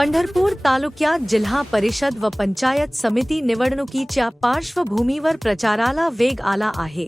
पंढरपूर तालुक्यात जिल्हा परिषद व पंचायत समिती निवडणुकीच्या पार्श्वभूमीवर प्रचाराला वेग आला आहे.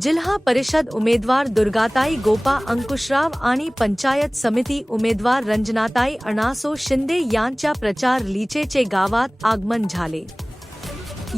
जिल्हा परिषद उमेदवार दुर्गाताई गोपा अंकुशराव आणि पंचायत समिती उमेदवार रंजनाताई अणासो शिंदे यांच्या प्रचार लिचेचे गावात आगमन झाले.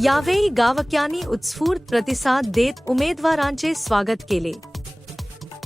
यावेळी गावक्यांनी उत्स्फूर्त प्रतिसाद देत उमेदवारांचे स्वागत केले.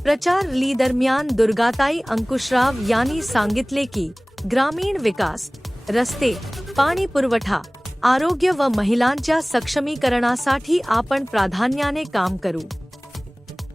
प्रचार ली दरम्यान दुर्गाताई अंकुशराव यांनी सांगितले की ग्रामीण विकास रस्ते पाणी पुरवठा आरोग्य व महिलांच्या सक्षमीकरणासाठी आपण प्राधान्याने काम करू.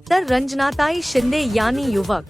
तर रंजनाताई शिंदे यांनी युवक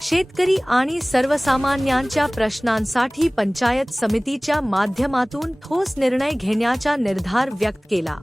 शेतकरी आणि सर्वसामान्यांच्या प्रश्नांसाठी पंचायत समितीच्या माध्यमातून ठोस निर्णय घेण्याचा निर्धार व्यक्त केला.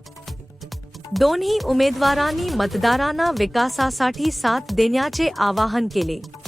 दोन्ही उमेदवारांनी मतदारांना विकासासाठी साथ देण्याचे आवाहन केले.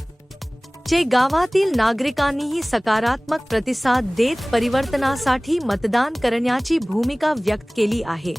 जे गावातील नागरिकांनीही सकारात्मक प्रतिसाद देत परिवर्तनासाठी मतदान करण्याची भूमिका व्यक्त केली आहे.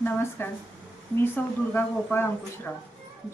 नमस्कार. मी सौ दुर्गा गोपाळ अंकुशराव.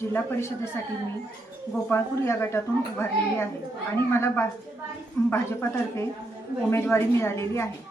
जिल्हा परिषदेसाठी मी गोपाळपूर या गटातून उभारलेली आहे आणि मला बा भाजपातर्फे उमेदवारी मिळालेली आहे.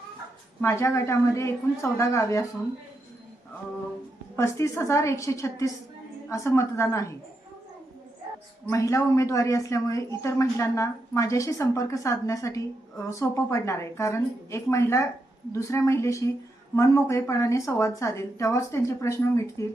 माझ्या गटामध्ये एकूण चौदा गावे असून पस्तीस हजार एकशे छत्तीस असं मतदान आहे. महिला उमेदवारी असल्यामुळे इतर महिलांना माझ्याशी संपर्क साधण्यासाठी सोपं पडणार आहे. कारण एक महिला दुसऱ्या महिलेशी मनमोकळेपणाने संवाद साधेल तेव्हाच त्यांचे प्रश्न मिटतील.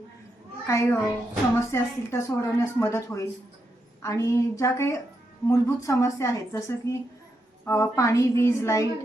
काही समस्या असतील त्या सोडवण्यास मदत होईल. आणि ज्या काही मूलभूत समस्या आहेत जसं की पाणी वीज लाइट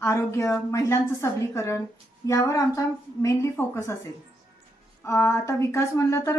आरोग्य महिलांचं सबलीकरण यावर आमचा मेनली फोकस असेल. आता विकास म्हणलं तर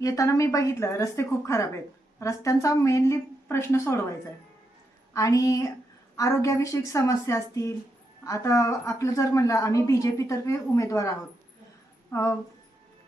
येताना मी बघितलं रस्ते खूप खराब आहेत. रस्त्यांचा मेनली प्रश्न सोडवायचा आहे. आणि आरोग्याविषयक समस्या असतील आता आपलं जर म्हणलं आम्ही बी जे पीतर्फे उमेदवार आहोत.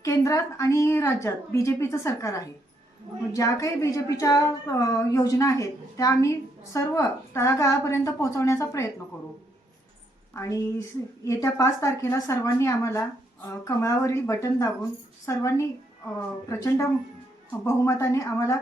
केंद्रात आणि राज्यात बी जे पीचं सरकार आहे. ज्या काही बी जे पीच्या योजना आहेत त्या आम्ही सर्व तळागाळापर्यंत पोहोचवण्याचा प्रयत्न करू. आणि येत्या पाच तारखेला सर्वांनी आम्हाला कमळावरील बटन दाबून सर्वांनी प्रचंड बहुमताने आम्हाला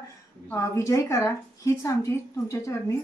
विजयी करा हीच आमची तुमच्या चरणी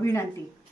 विनंती.